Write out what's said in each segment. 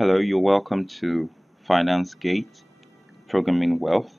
Hello, you're welcome to Finance Gate Programming Wealth.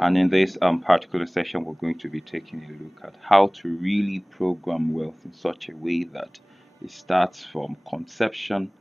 And in this um, particular session, we're going to be taking a look at how to really program wealth in such a way that it starts from conception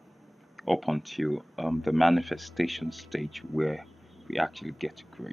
up until um, the manifestation stage where we actually get to grow.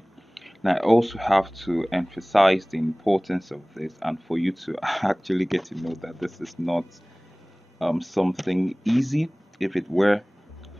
Now, I also have to emphasize the importance of this and for you to actually get to know that this is not um, something easy. If it were,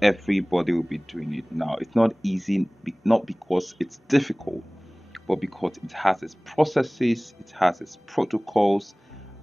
everybody will be doing it now. It's not easy, not because it's difficult, but because it has its processes, it has its protocols,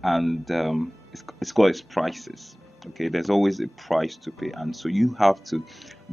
and um, it's, it's got its prices. Okay, there's always a price to pay, and so you have to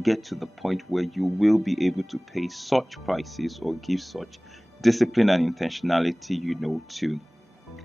get to the point where you will be able to pay such prices or give such discipline and intentionality, you know, to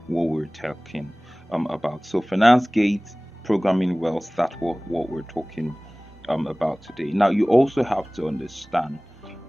what we're talking um, about. So, finance gate programming wealth, that's what, what we're talking um, about today. Now, you also have to understand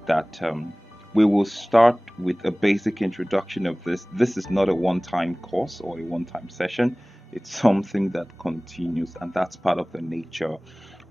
that um, we will start with a basic introduction of this. This is not a one time course or a one time session, it's something that continues, and that's part of the nature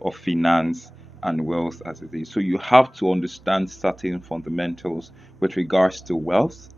of finance and wealth as it is. So, you have to understand certain fundamentals with regards to wealth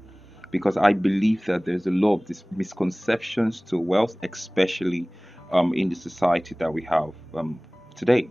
because I believe that there's a lot of misconceptions to wealth, especially um, in the society that we have um, today.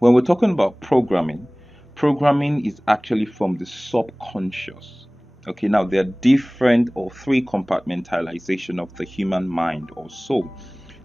When we're talking about programming, programming is actually from the subconscious. Okay, now there are different or three compartmentalization of the human mind or soul.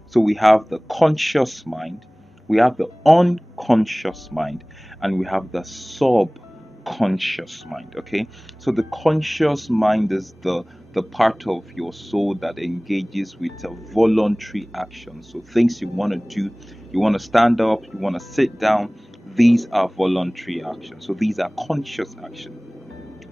So we have the conscious mind, we have the unconscious mind, and we have the subconscious mind. Okay, so the conscious mind is the the part of your soul that engages with a voluntary action. So, things you want to do, you want to stand up, you want to sit down, these are voluntary actions. So, these are conscious action.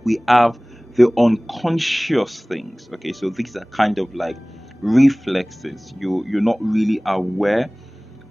We have the unconscious things. Okay, so these are kind of like reflexes. You you're not really aware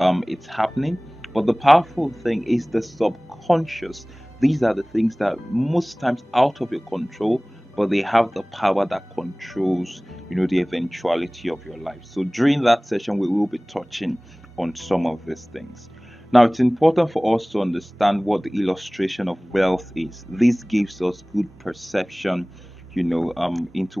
um, it's happening, but the powerful thing is the subconscious. These are the things that most times out of your control, but they have the power that controls you know the eventuality of your life. So during that session we will be touching on some of these things. Now it's important for us to understand what the illustration of wealth is. This gives us good perception you know um, into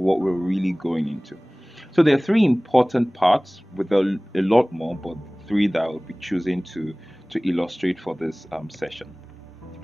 what we're really going into. So there are three important parts with a, a lot more but three that i'll be choosing to to illustrate for this um, session.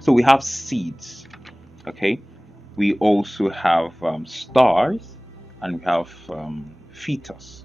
So we have seeds okay we also have um, stars and we have um, fetus.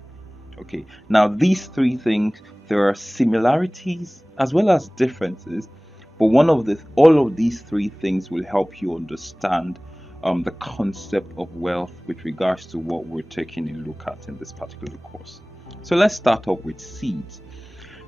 Okay, now these three things there are similarities as well as differences, but one of the all of these three things will help you understand um, the concept of wealth with regards to what we're taking a look at in this particular course. So let's start off with seeds.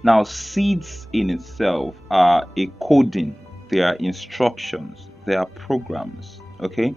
Now, seeds in itself are a coding, they are instructions, they are programs Okay,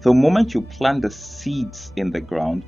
the moment you plant the seeds in the ground,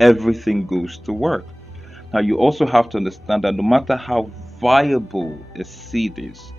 everything goes to work. Now, you also have to understand that no matter how viable a seed is,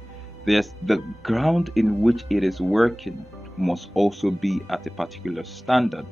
there's the ground in which it is working must also be at a particular standard.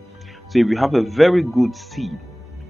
So, if you have a very good seed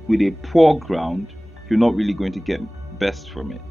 with a poor ground, you're not really going to get best from it.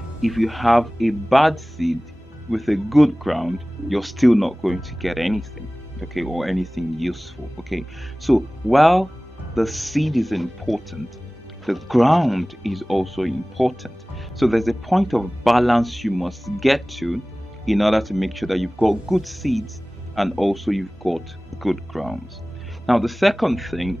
If you have a bad seed with a good ground, you're still not going to get anything okay, or anything useful, okay. So while the seed is important, the ground is also important. So there's a point of balance you must get to in order to make sure that you've got good seeds and also you've got good grounds. Now, the second thing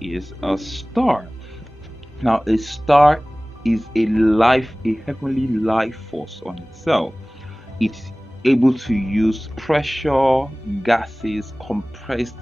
is a star. Now, a star is a life, a heavenly life force on itself. It able to use pressure gases compressed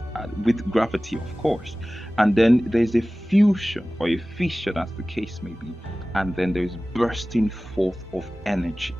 with gravity of course. And then there's a fusion or a fissure as the case may be and then there's bursting forth of energy.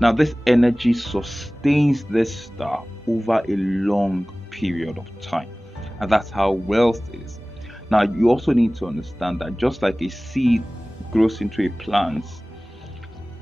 Now this energy sustains this star over a long period of time and that's how wealth is. Now you also need to understand that just like a seed grows into a plant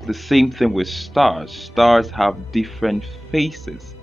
the same thing with stars. Stars have different faces.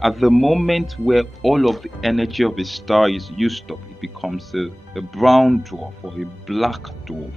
At the moment where all of the energy of a star is used up, it becomes a, a brown dwarf or a black dwarf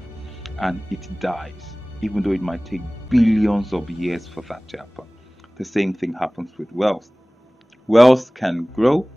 and it dies, even though it might take billions of years for that to happen. the same thing happens with wealth. Wealth can grow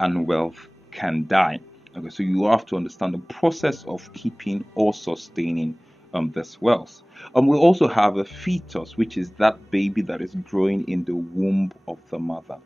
and wealth can die. Okay, so you have to understand the process of keeping or sustaining um, this wealth. And we also have a fetus, which is that baby that is growing in the womb of the mother.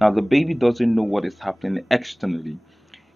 Now, the baby doesn't know what is happening externally.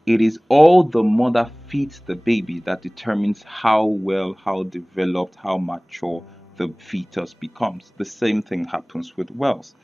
It is all the mother feeds the baby that determines how well, how developed, how mature the fetus becomes. The same thing happens with wealth.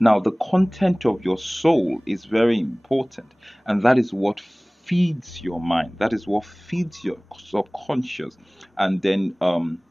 Now, the content of your soul is very important, and that is what feeds your mind. That is what feeds your subconscious, and then um,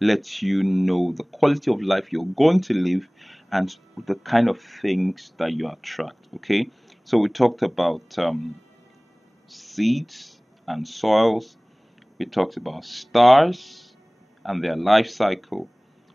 lets you know the quality of life you're going to live and the kind of things that you attract. Okay, so we talked about um, seeds and soils, we talked about stars and their life cycle,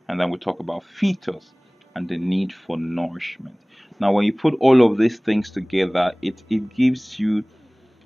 and then we talk about fetus and the need for nourishment. Now, when you put all of these things together, it, it gives you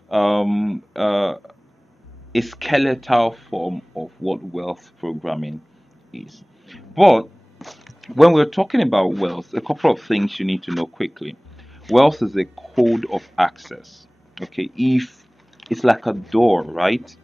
um, uh, a skeletal form of what wealth programming is. But when we're talking about wealth, a couple of things you need to know quickly. Wealth is a code of access. Okay, if it's like a door, right?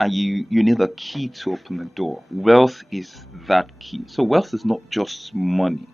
And you, you need a key to open the door. Wealth is that key. So wealth is not just money.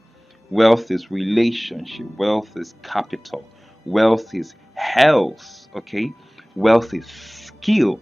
Wealth is relationship. Wealth is capital. Wealth is health. Okay, wealth is skill.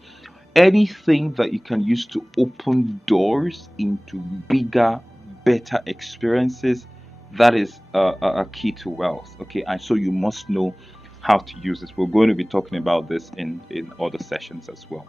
Anything that you can use to open doors into bigger, better experiences, that is a, a key to wealth. Okay, and so you must know how to use this. We're going to be talking about this in, in other sessions as well.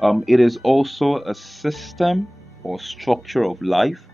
Um, it is also a system or structure of life.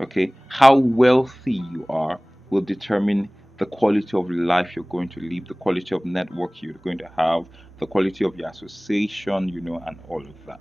Okay, how wealthy you are will determine the quality of life you're going to live, the quality of network you're going to have, the quality of your association, you know, and all of that.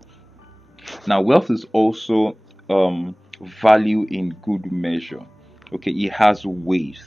Now, wealth is also um, value in good measure. Okay, it has weight,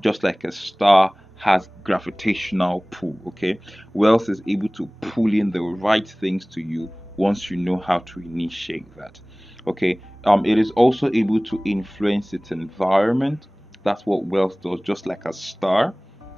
just like a star has gravitational pull. Okay, wealth is able to pull in the right things to you once you know how to initiate that. Okay, um, it is also able to influence its environment that's what wealth does, just like a star.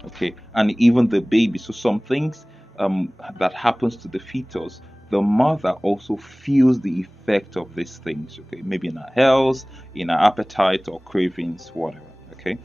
Okay, and even the baby. So some things um, that happens to the fetus, the mother also feels the effect of these things. Okay, maybe in her health, in her appetite or cravings, whatever. Okay,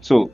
so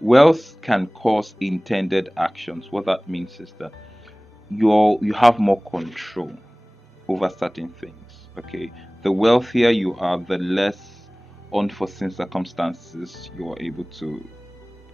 wealth can cause intended actions. What that means is that you you have more control over certain things. Okay, the wealthier you are, the less unforeseen circumstances you are able to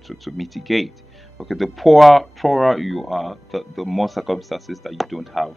to, to mitigate. Okay, the poorer poorer you are, the, the more circumstances that you don't have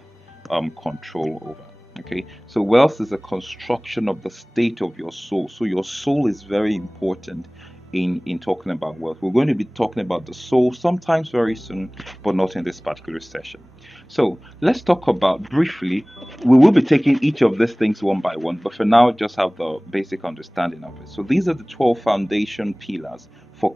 um, control over. Okay, so wealth is a construction of the state of your soul. So your soul is very important in in talking about wealth. We're going to be talking about the soul sometimes very soon, but not in this particular session. So let's talk about briefly. We will be taking each of these things one by one, but for now, just have the basic understanding of it. So these are the 12 foundation pillars for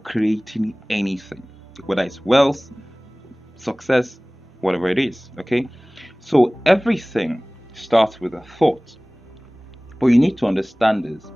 creating anything, whether it's wealth, success, whatever it is. Okay, so everything starts with a thought. But you need to understand is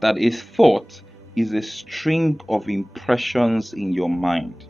that a thought is a string of impressions in your mind.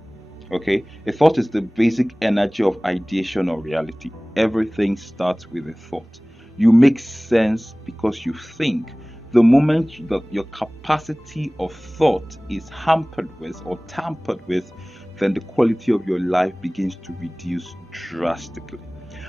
Okay, a thought is the basic energy of ideation or reality. Everything starts with a thought. You make sense because you think. The moment that your capacity of thought is hampered with or tampered with, then the quality of your life begins to reduce drastically.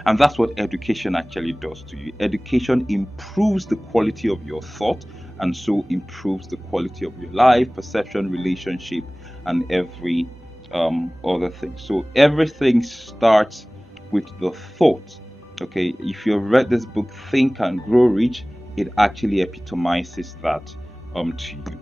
And that's what education actually does to you. Education improves the quality of your thought and so improves the quality of your life, perception, relationship, and every um, other thing. So everything starts with the thought. Okay, if you've read this book, Think and Grow Rich, it actually epitomizes that um, to you.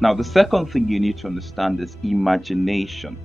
Now, the second thing you need to understand is imagination.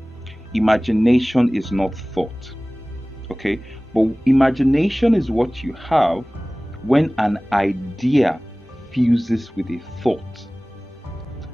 Imagination is not thought. Okay, but imagination is what you have when an idea fuses with a thought.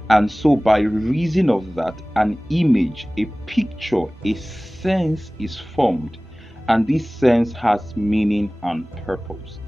And so, by reason of that, an image, a picture, a sense is formed, and this sense has meaning and purpose.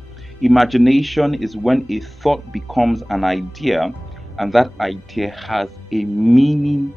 Imagination is when a thought becomes an idea, and that idea has a meaning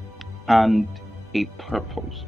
and a purpose.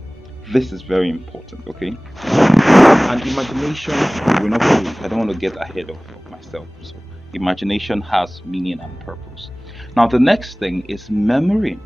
This is very important, okay? And imagination, we're not I don't want to get ahead of, of myself. So, imagination has meaning and purpose. Now, the next thing is memory.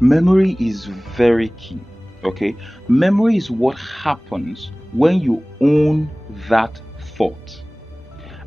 Memory is very key, okay? Memory is what happens when you own that thought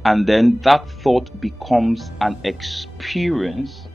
and then that thought becomes an experience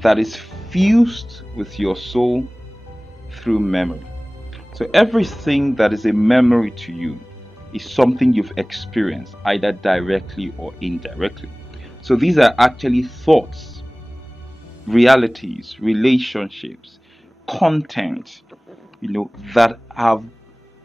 that is fused with your soul through memory. So everything that is a memory to you is something you've experienced either directly or indirectly. So these are actually thoughts, realities, relationships, content, you know, that have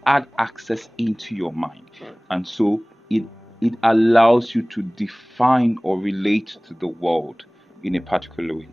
had access into your mind. And so it it allows you to define or relate to the world in a particular way.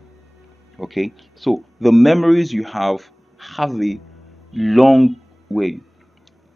Okay? So the memories you have have a long way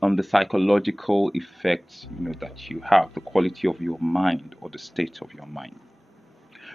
on the psychological effects you know that you have, the quality of your mind or the state of your mind.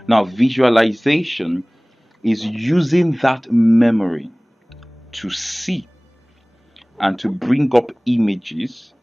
Now, visualization is using that memory to see and to bring up images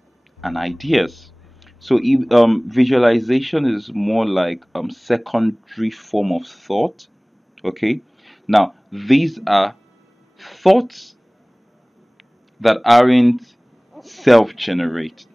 and ideas. So, um, visualization is more like um, secondary form of thought. Okay, now these are thoughts that aren't self-generated.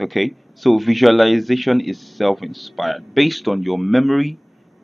Okay, so visualization is self-inspired, based on your memory,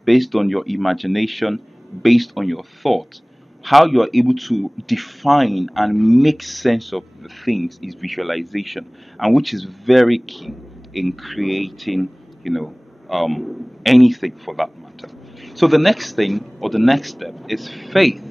based on your imagination, based on your thought. how you are able to define and make sense of the things is visualization and which is very key in creating you know um, anything for that matter so the next thing or the next step is faith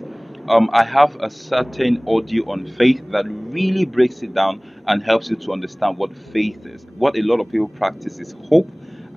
um, I have a certain audio on faith that really breaks it down and helps you to understand what faith is. What a lot of people practice is hope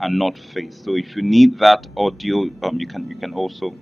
and not faith. So if you need that audio, um, you can you can also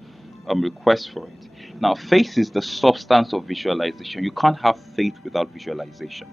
um, request for it. Now, faith is the substance of visualization. You can't have faith without visualization.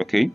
Okay?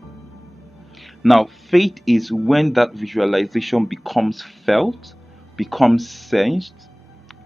Now, faith is when that visualization becomes felt, becomes sensed,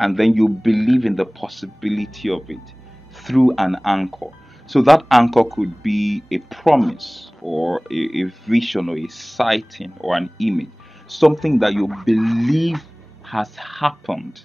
and then you believe in the possibility of it through an anchor. So that anchor could be a promise or a, a vision or a sighting or an image, something that you believe has happened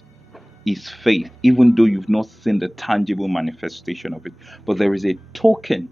is faith, even though you've not seen the tangible manifestation of it. But there is a token,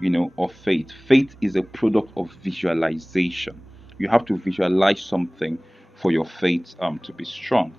you know, of faith. Faith is a product of visualization. You have to visualize something for your faith um, to be strong.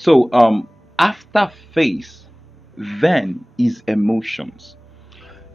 So um, after faith, then is emotions.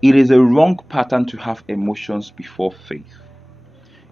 It is a wrong pattern to have emotions before faith.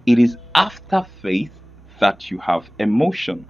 It is after faith that you have emotion.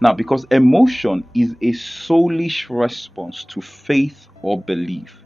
Now, because emotion is a soulish response to faith or belief,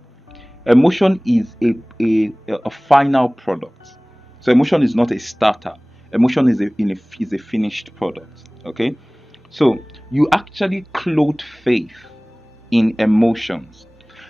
emotion is a, a, a final product. So, emotion is not a starter, emotion is a, a, is a finished product. Okay, so you actually clothe faith in emotions.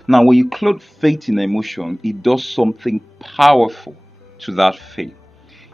Now, when you clothe faith in emotion, it does something powerful to that faith.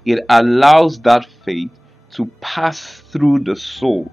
It allows that faith to pass through the soul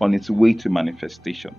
on its way to manifestation.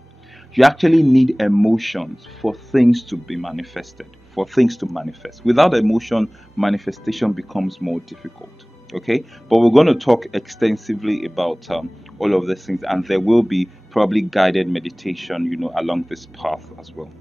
You actually need emotions for things to be manifested, for things to manifest. Without emotion, manifestation becomes more difficult. Okay, but we're going to talk extensively about um, all of these things, and there will be probably guided meditation, you know, along this path as well.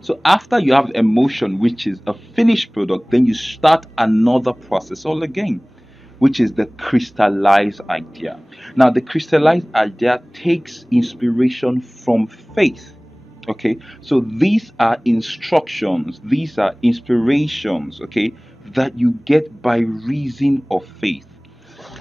So after you have emotion, which is a finished product, then you start another process all again which is the crystallized idea. Now, the crystallized idea takes inspiration from faith. Okay, so these are instructions, these are inspirations, okay, that you get by reason of faith.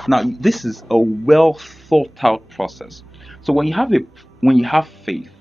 Now, this is a well thought out process. So when you have a when you have faith,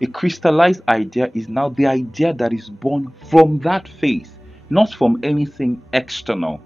a crystallized idea is now the idea that is born from that faith, not from anything external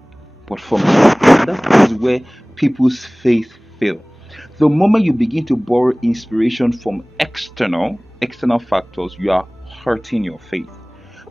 but from that is where people's faith fail. The moment you begin to borrow inspiration from external external factors, you are hurting your faith.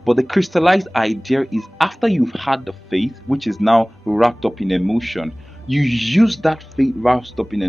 But the crystallized idea is after you've had the faith, which is now wrapped up in emotion, you use that faith wrapped up in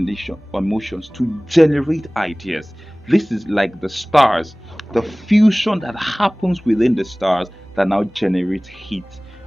emotions to generate ideas. This is like the stars, the fusion that happens within the stars that now generates heat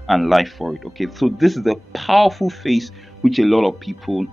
and life for it. Okay, so this is the powerful phase which a lot of people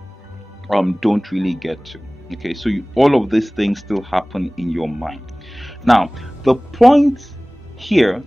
um don't really get to. Okay, so you, all of these things still happen in your mind. Now, the point here,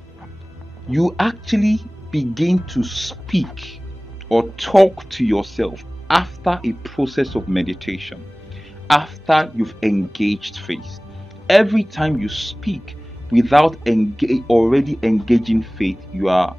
you actually begin to speak or talk to yourself after a process of meditation, after you've engaged faith. Every time you speak without engage, already engaging faith, you are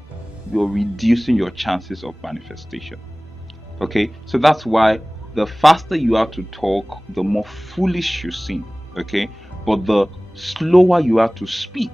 you're reducing your chances of manifestation. Okay, so that's why the faster you are to talk, the more foolish you seem. Okay, but the slower you are to speak,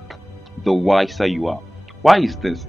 the wiser you are. Why is this?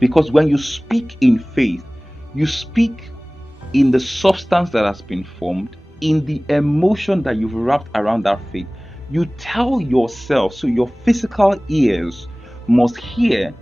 Because when you speak in faith, you speak in the substance that has been formed, in the emotion that you've wrapped around that faith. You tell yourself, so your physical ears must hear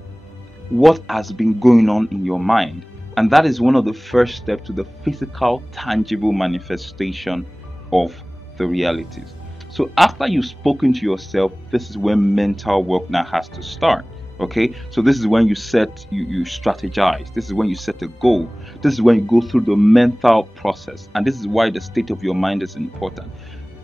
what has been going on in your mind. And that is one of the first steps to the physical, tangible manifestation of the realities. So after you've spoken to yourself, this is when mental work now has to start okay? So this is when you set you, you strategize. This is when you set a goal. This is when you go through the mental process. And this is why the state of your mind is important.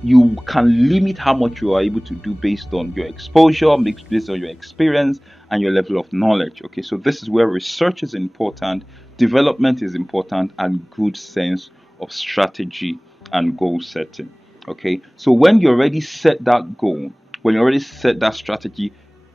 You can limit how much you are able to do based on your exposure based on your experience and your level of knowledge okay? So this is where research is important development is important and good sense of strategy and goal setting okay? So when you already set that goal when you already set that strategy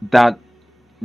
that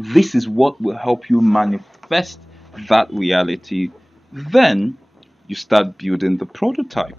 this is what will help you manifest that reality. Then you start building the prototype.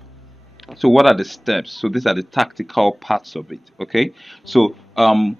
So, what are the steps? So, these are the tactical parts of it. Okay. So, um,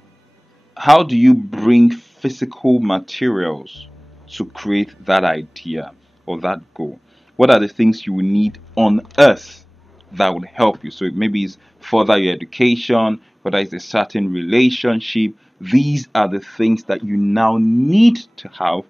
how do you bring physical materials to create that idea or that goal? What are the things you will need on earth that would help you? So, maybe it's further your education, whether it's a certain relationship, these are the things that you now need to have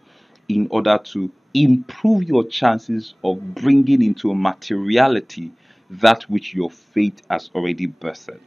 in order to improve your chances of bringing into materiality that which your faith has already birthed.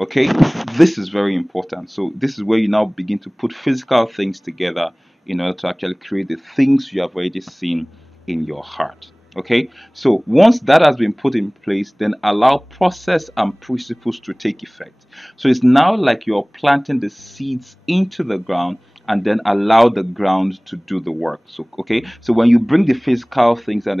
Okay, this is very important. So, this is where you now begin to put physical things together in order to actually create the things you have already seen in your heart okay? So once that has been put in place then allow process and principles to take effect. So it's now like you're planting the seeds into the ground and then allow the ground to do the work so okay? So when you bring the physical things and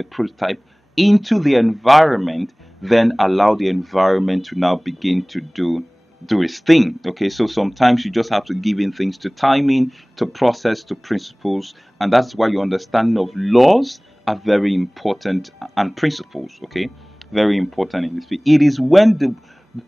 the prototype into the environment then allow the environment to now begin to do do its thing okay? So sometimes you just have to give in things to timing to process to principles and that's why your understanding of laws are very important and principles okay? Very important in this field. It is when the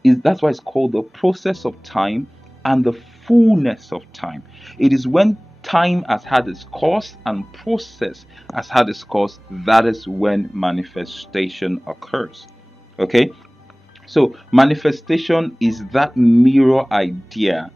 is that's why it's called the process of time and the fullness of time. It is when time has had its course and process has had its course that is when manifestation occurs okay? So manifestation is that mirror idea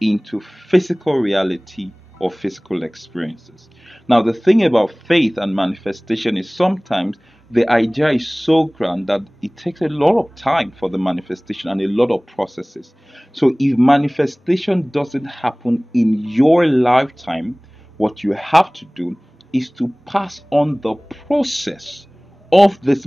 into physical reality or physical experiences. Now, the thing about faith and manifestation is sometimes the idea is so grand that it takes a lot of time for the manifestation and a lot of processes. So, if manifestation doesn't happen in your lifetime, what you have to do is to pass on the process of this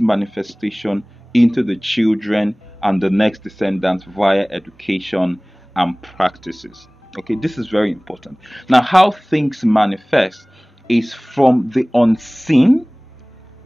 manifestation into the children and the next descendants via education and practices. Okay, this is very important. Now, how things manifest is from the unseen,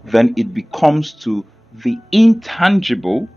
then it becomes to the intangible,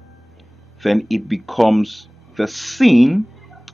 then it becomes the seen,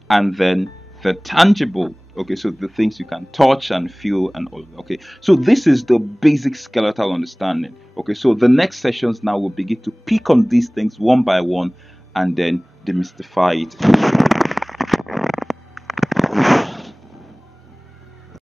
and then the tangible. Okay, so the things you can touch and feel and all. Okay, so this is the basic skeletal understanding. Okay, so the next sessions now will begin to pick on these things one by one and then demystify it.